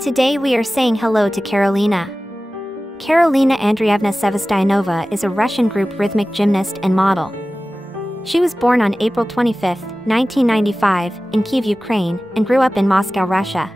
Today we are saying hello to Karolina. Karolina Andreyevna Sevastyanova is a Russian group rhythmic gymnast and model. She was born on April 25, 1995, in Kiev, Ukraine, and grew up in Moscow, Russia.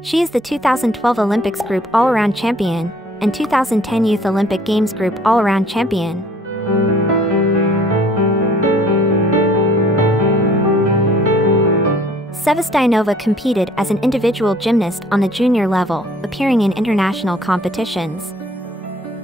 She is the 2012 Olympics Group All-Around Champion and 2010 Youth Olympic Games Group All-Around Champion. Sevastyanova competed as an individual gymnast on the junior level, appearing in international competitions.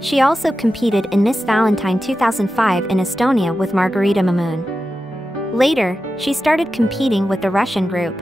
She also competed in Miss Valentine 2005 in Estonia with Margarita Mamun. Later, she started competing with the Russian group.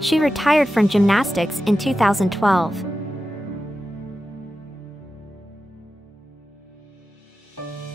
She retired from gymnastics in 2012.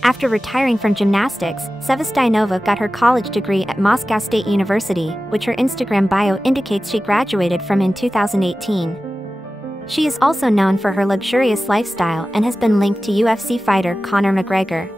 After retiring from gymnastics, Sevastyanova got her college degree at Moscow State University, which her Instagram bio indicates she graduated from in 2018. She is also known for her luxurious lifestyle and has been linked to UFC fighter Conor McGregor.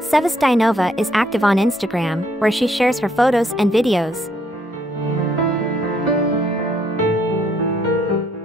Sevastyanova is active on Instagram, where she shares her photos and videos.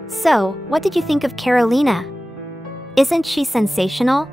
So, what did you think of Karolina? Isn't she sensational?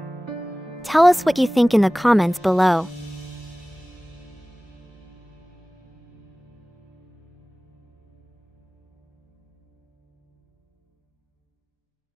Tell us what you think in the comments below.